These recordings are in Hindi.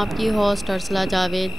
आपकी host Arsala Javed.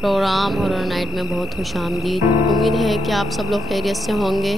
Programme horror night में बहुत खुश आमदीद। उम्मीद है कि आप सब लोग खैरियत से होंगे।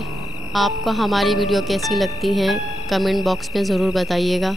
आपको हमारी वीडियो कैसी लगती हैं, कमेंट बॉक्स में ज़रूर बताइएगा।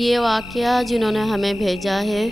ये वाक़ जिन्होंने हमें भेजा है,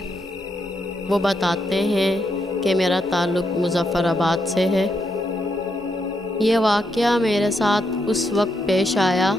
वो बताते हैं कि मेरा ताल्लुक़ मुजफ़्फ़राबाद से है। ये वाक़ मेरे साथ उस वक्त पेश आया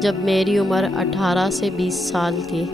जब मेरी उम्र 18 से 20 साल थी।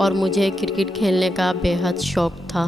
और मुझे क्रिकेट खेलने का बेहद शौक़ था।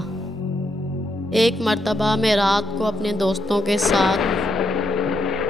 एक मर्तबा मैं रात को अपने दोस्तों के साथ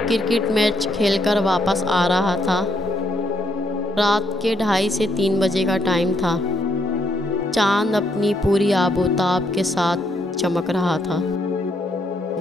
क्रिकेट मैच खेलकर वापस आ रहा था। रात के ढाई से तीन बजे का टाइम था। चाँद अपनी पूरी आबोताब के साथ चमक रहा था।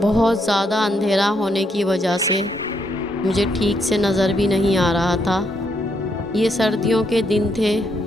बहुत ज़्यादा अंधेरा होने की वजह से मुझे ठीक से नज़र भी नहीं आ रहा था। ये सर्दियों के दिन थे।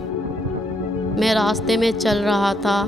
मैं रास्ते में चल रहा था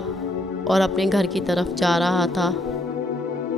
और अपने घर की तरफ़ जा रहा था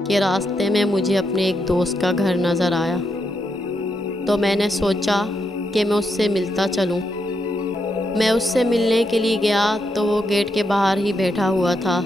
कि रास्ते में मुझे अपने एक दोस्त का घर नज़र आया। तो मैंने सोचा कि मैं उससे मिलता चलूँ। मैं उससे मिलने के लिए गया तो वो गेट के बाहर ही बैठा हुआ था।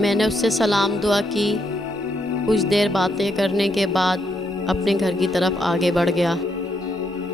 मैंने उससे सलाम दुआ की। कुछ देर बातें करने के बाद अपने घर की तरफ़ आगे बढ़ गया।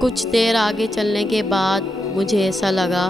कुछ देर आगे चलने के बाद मुझे ऐसा लगा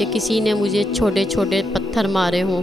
कि किसी ने मुझे छोटे छोटे पत्थर मारे हों।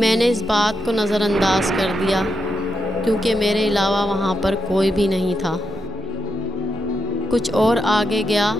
मैंने इस बात को नज़रअंदाज कर दिया, क्योंकि मेरे अलावा वहाँ पर कोई भी नहीं था। कुछ और आगे गया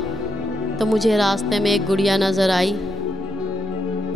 तो मुझे रास्ते में एक गुड़िया नज़र आई,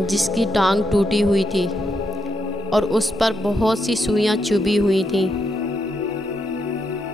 जिसकी टांग टूटी हुई थी, और उस पर बहुत सी सुइयाँ चुभी हुई थीं।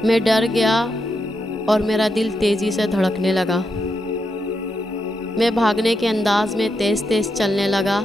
मैं डर गया, और मेरा दिल तेज़ी से धड़कने लगा। मैं भागने के अंदाज में तेज़ तेज़ चलने लगा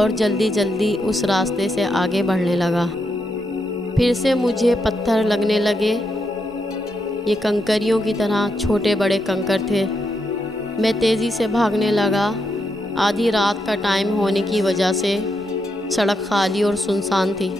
और जल्दी जल्दी उस रास्ते से आगे बढ़ने लगा। फिर से मुझे पत्थर लगने लगे। ये कंकरियों की तरह छोटे बड़े कंकर थे। मैं तेज़ी से भागने लगा। आधी रात का टाइम होने की वजह से सड़क खाली और सुनसान थी।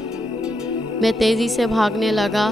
मैं तेज़ी से भागने लगा।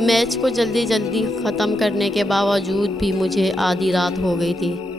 मैच को जल्दी जल्दी ख़त्म करने के बावजूद भी मुझे आधी रात हो गई थी।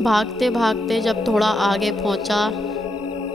भागते भागते जब थोड़ा आगे पहुँचा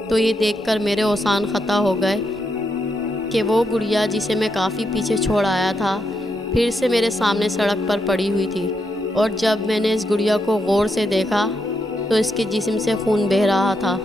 तो ये देखकर मेरे ओसान ख़ता हो गए कि वो गुड़िया जिसे मैं काफ़ी पीछे छोड़ आया था, फिर से मेरे सामने सड़क पर पड़ी हुई थी। और जब मैंने इस गुड़िया को गौर से देखा तो इसके जिस्म से खून बह रहा था।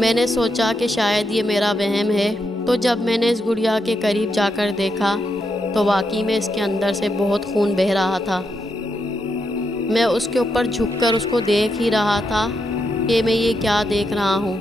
मैंने सोचा कि शायद ये मेरा वहम है तो जब मैंने इस गुड़िया के करीब जाकर देखा तो वाकई में इसके अंदर से बहुत खून बह रहा था। मैं उसके ऊपर झुककर उसको देख ही रहा था कि मैं ये क्या देख रहा हूँ।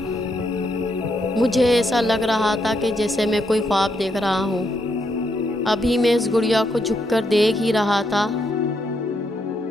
मुझे ऐसा लग रहा था कि जैसे मैं कोई ख्वाब देख रहा हूँ। अभी मैं इस गुड़िया को झुककर देख ही रहा था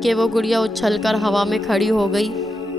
कि वो गुड़िया उछलकर हवा में खड़ी हो गई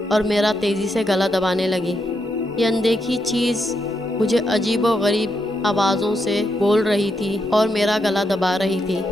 और मेरा तेज़ी से गला दबाने लगी। ये अनदेखी चीज़ मुझे अजीब व गरीब आवाज़ों से बोल रही थी और मेरा गला दबा रही थी।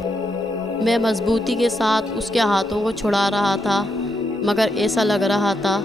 मैं मजबूती के साथ उसके हाथों को छुड़ा रहा था, मगर ऐसा लग रहा था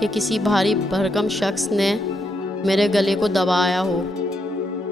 कि किसी भारी भरकम शख्स ने मेरे गले को दबाया हो।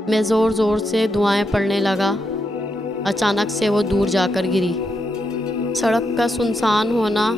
मैं ज़ोर ज़ोर से दुआएँ पढ़ने लगा। अचानक से वो दूर जाकर गिरी। सड़क का सुनसान होना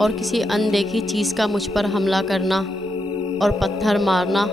और किसी अनदेखी चीज़ का मुझ पर हमला करना और पत्थर मारना,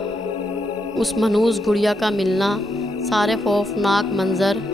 उस मनूस गुड़िया का मिलना, सारे खौफनाक मंज़र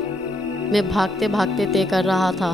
में भागते भागते तय कर रहा था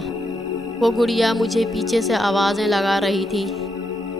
वो गुड़िया मुझे पीछे से आवाज़ें लगा रही थी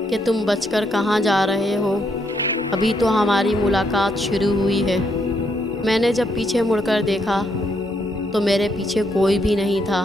कि तुम बचकर कहाँ जा रहे हो अभी तो हमारी मुलाकात शुरू हुई है मैंने जब पीछे मुड़कर देखा तो मेरे पीछे कोई भी नहीं था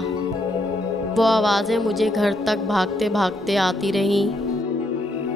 वो आवाज़ें मुझे घर तक भागते भागते आती रहीं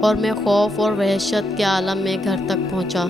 और मैं खौफ और वहशत के आलम में घर तक पहुँचा।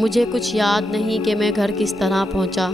मुझे कुछ याद नहीं कि मैं घर किस तरह पहुँचा।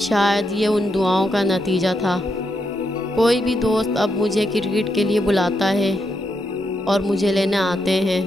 शायद ये उन दुआओं का नतीजा था। कोई भी दोस्त अब मुझे क्रिकेट के लिए बुलाता है और मुझे लेने आते हैं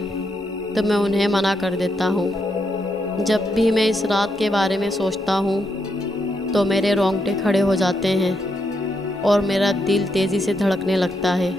तो मैं उन्हें मना कर देता हूँ। जब भी मैं इस रात के बारे में सोचता हूँ तो मेरे रोंगटे खड़े हो जाते हैं और मेरा दिल तेज़ी से धड़कने लगता है।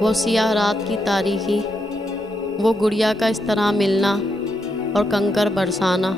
वो सियाह रात की तारीखी, वो गुड़िया का इस तरह मिलना और कंकर बरसाना।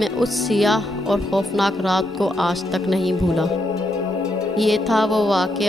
मैं उस सियाह और खौफनाक रात को आज तक नहीं भूला। ये था वो वाक़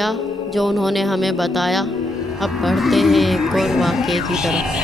जो उन्होंने हमें बताया। अब बढ़ते हैं एक और वाक्य की तरफ़।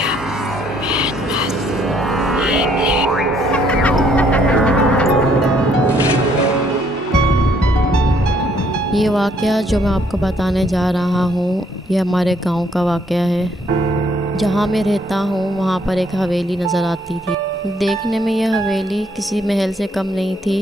ये वाक़ जो मैं आपको बताने जा रहा हूँ, ये हमारे गाँव का वाक़ है। जहाँ मैं रहता हूँ, वहाँ पर एक हवेली नज़र आती थी। देखने में यह हवेली किसी महल से कम नहीं थी।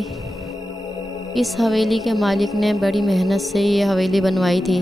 इस हवेली के मालिक ने बड़ी मेहनत से ये हवेली बनवाई थी।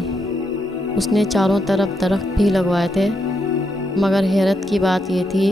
उसने चारों तरफ़ दरख्त भी लगवाए थे। मगर हैरत की बात ये थी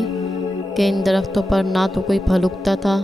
कि इन दरख्तों पर ना तो कोई फल उगता था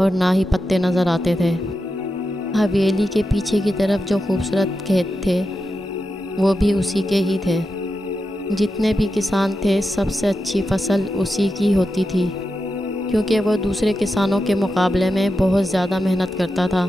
और ना ही पत्ते नज़र आते थे। हवेली के पीछे की तरफ़ जो खूबसूरत खेत थे, वो भी उसी के ही थे। जितने भी किसान थे, सबसे अच्छी फ़सल उसी की होती थी। क्योंकि वह दूसरे किसानों के मुकाबले में बहुत ज़्यादा मेहनत करता था।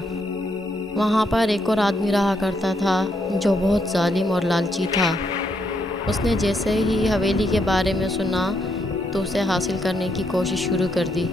वहाँ पर एक और आदमी रहा करता था, जो बहुत ालिम और लालची था। उसने जैसे ही हवेली के बारे में सुना तो उसे हासिल करने की कोशिश शुरू कर दी।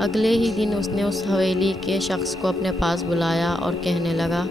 अगले ही दिन उसने उस हवेली के शख्स को अपने पास बुलाया और कहने लगा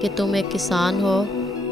कि तुम एक किसान हो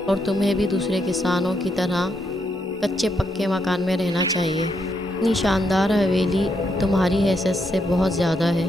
और तुम्हें भी दूसरे किसानों की तरह कच्चे पक्के मकान में रहना चाहिए। इतनी शानदार हवेली तुम्हारी हैसियत से बहुत ज़्यादा है।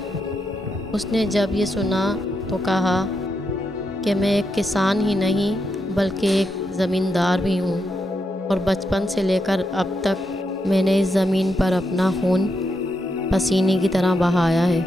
उसने जब ये सुना तो कहा कि मैं एक किसान ही नहीं, बल्कि एक ज़मींदार भी हूँ। और बचपन से लेकर अब तक मैंने इस ज़मीन पर अपना खून पसीने की तरह बहाया है।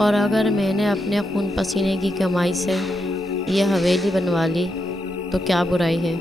और अगर मैंने अपने खून पसीने की कमाई से यह हवेली बनवा ली तो क्या बुराई है?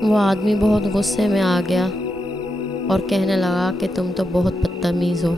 वो आदमी बहुत गुस्से में आ गया। और कहने लगा कि तुम तो बहुत बदतमीज़ हो।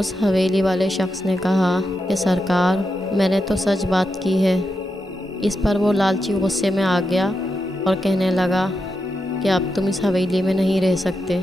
उस हवेली वाले शख्स ने कहा कि सरकार, मैंने तो सच बात की है। इस पर वो लालची गुस्से में आ गया और कहने लगा कि अब तुम इस हवेली में नहीं रह सकते।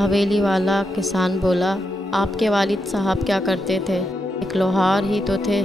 हवेली वाला किसान बोला, आपके वालिद साहब क्या करते थे? एक लोहार ही तो थे।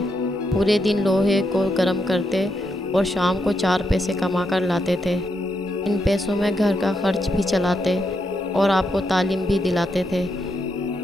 पूरे दिन लोहे को गर्म करते और शाम को चार पैसे कमा कर लाते थे। इन पैसों में घर का खर्च भी चलाते। और आपको तालीम भी दिलाते थे।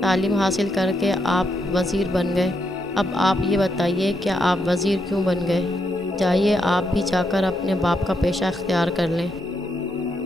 तालीम हासिल करके आप वज़ीर बन गए। अब आप ये बताइए, क्या आप वज़ीर क्यों बन गए? जाइए, आप भी जाकर अपने बाप का पेशा अख्तियार कर लें।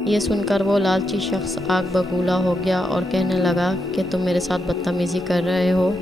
ये सुनकर वो लालची शख्स आग बगूला हो गया और कहने लगा कि तुम मेरे साथ बदतमीज़ी कर रहे हो।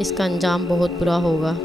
इसका अंजाम बहुत बुरा होगा।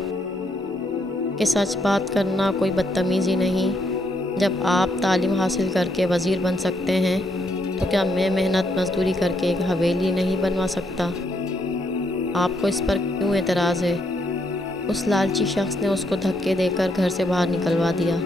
कि सच बात करना कोई बदतमीज़ी नहीं। जब आप तालीम हासिल करके वज़ीर बन सकते हैं तो क्या मैं मेहनत मजदूरी करके एक हवेली नहीं बनवा सकता? आपको इस पर क्यों एतराज़ है? उस लालची शख्स ने उसको धक्के देकर घर से बाहर निकलवा दिया।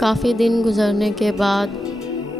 काफ़ी दिन गुजरने के बाद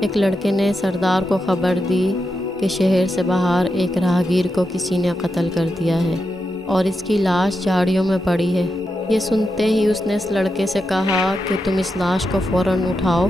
एक लड़के ने सरदार को खबर दी कि शहर से बाहर एक राहगीर को किसी ने कत्ल कर दिया है और इसकी लाश झाड़ियों में पड़ी है। ये सुनते ही उसने इस लड़के से कहा कि तुम इस लाश को फ़ौर उठाओ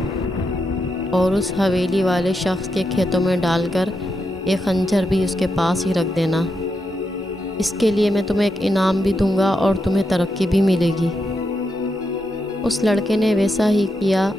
और उस हवेली वाले शख्स के खेतों में डालकर एक खंजर भी उसके पास ही रख देना। इसके लिए मैं तुम्हें एक इनाम भी दूँगा और तुम्हें तरक्की भी मिलेगी। उस लड़के ने वैसा ही किया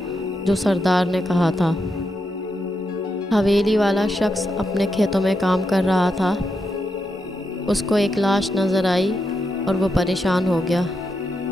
जो सरदार ने कहा था। हवेली वाला शख्स अपने खेतों में काम कर रहा था। उसको एक लाश नज़र आई और वो परेशान हो गया।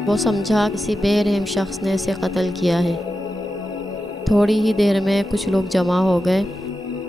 वो समझा किसी बेरहम शख्स ने इसे कत्ल किया है। थोड़ी ही देर में कुछ लोग जमा हो गए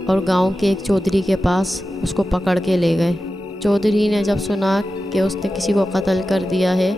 और गाँव के एक चौधरी के पास उसको पकड़ के ले गए। चौधरी ने जब सुना कि उसने किसी को कत्ल कर दिया है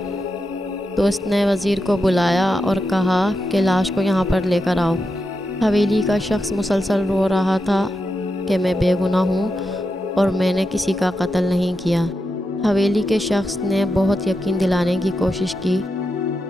तो उसने वज़ीर को बुलाया और कहा कि लाश को यहाँ पर लेकर आओ। हवेली का शख्स मुसलसल रो रहा था कि मैं बेगुनाह हूँ और मैंने किसी का कत्ल नहीं किया। हवेली के शख्स ने बहुत यकीन दिलाने की कोशिश की,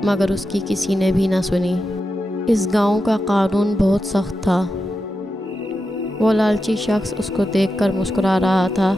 मगर उसकी किसी ने भी ना सुनी। इस गाँव का कानून बहुत सख्त था। वो लालची शख्स उसको देखकर मुस्कुरा रहा था।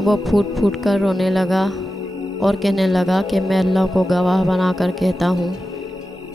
वो फूट फूट कर रोने लगा और कहने लगा कि मैं अल्लाह को गवाह बनाकर कहता हूँ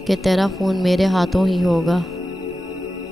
कि तेरा खून मेरे हाथों ही होगा।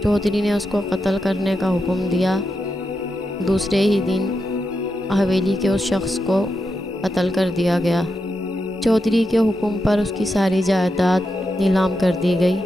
चौधरी ने उसको कत्ल करने का हुक्म दिया। दूसरे ही दिन हवेली के उस शख्स को कत्ल कर दिया गया। चौधरी के हुक्म पर उसकी सारी जायदाद नीलाम कर दी गई।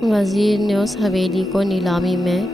वज़ीर ने उस हवेली को नीलामी में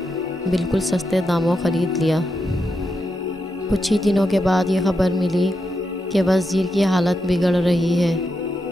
बिल्कुल सस्ते दामों ख़रीद लिया। कुछ ही दिनों के बाद ये खबर मिली कि वज़ीर की हालत बिगड़ रही है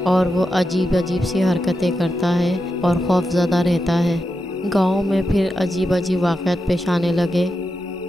और वो अजीब अजीब सी हरकतें करता है और खौफज़दा रहता है। गाँव में फिर अजीब अजीब वाक़ पेश आने लगे।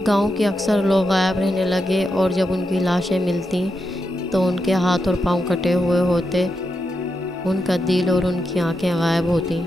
गाँव के अक्सर लोग गायब रहने लगे और जब उनकी लाशें मिलती तो उनके हाथ और पाँव कटे हुए होते, उनका दिल और उनकी आँखें गायब होती।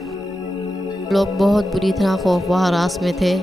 लोग बहुत बुरी तरह खौफ व हरास में थे।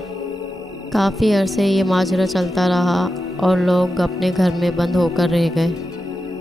काफ़ी अरसे ये माजरा चलता रहा और लोग अपने घर में बंद होकर रह गए।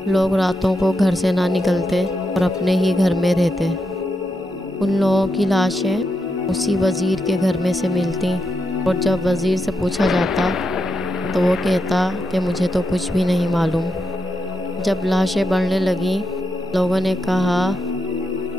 लोग रातों को घर से ना निकलते और अपने ही घर में रहते। उन लोगों की लाशें उसी वज़ीर के घर में से मिलती और जब वज़ीर से पूछा जाता तो वो कहता कि मुझे तो कुछ भी नहीं मालूम। जब लाशें बढ़ने लगी, लोगों ने कहा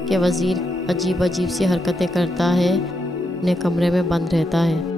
कि वज़ीर अजीब अजीब सी हरकतें करता है, अपने कमरे में बंद रहता है।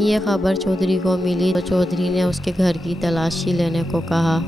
ये खबर चौधरी को मिली तो चौधरी ने उसके घर की तलाशी लेने को कहा।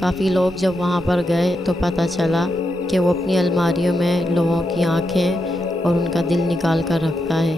काफ़ी लोग जब वहाँ पर गए तो पता चला कि वो अपनी अलमारियों में लोगों की आँखें और उनका दिल निकाल कर रखता है।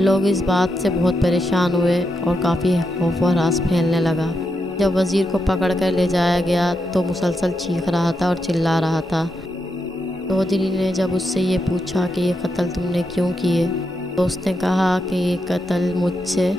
लोग इस बात से बहुत परेशान हुए और काफ़ी खौफ व रास फैलने लगा। जब वज़ीर को पकड़ कर ले जाया गया तो मुसलसल चीख रहा था और चिल्ला रहा था। चौधरी ने जब उससे ये पूछा कि ये कत्ल तुमने क्यों किए तो उसने कहा कि ये कत्ल मुझसे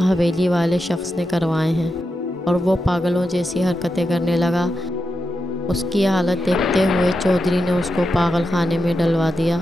हवेली वाले शख्स ने करवाए हैं, और वो पागलों जैसी हरकतें करने लगा। उसकी हालत देखते हुए चौधरी ने उसको पागल खाने में डलवा दिया।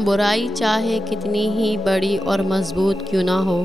बुराई चाहे कितनी ही बड़ी और मज़बूत क्यों ना हो,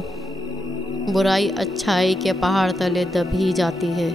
बुराई अच्छाई के पहाड़ तले दब ही जाती है।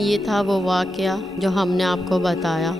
ये था वो वाक़ जो हमने आपको बताया।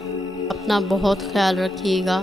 अपना बहुत ख्याल रखिएगा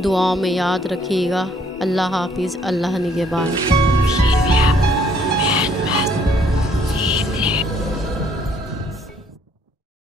दुआओं में याद रखिएगा। अल्लाह हाफिज़ अल्लाह निगेबान।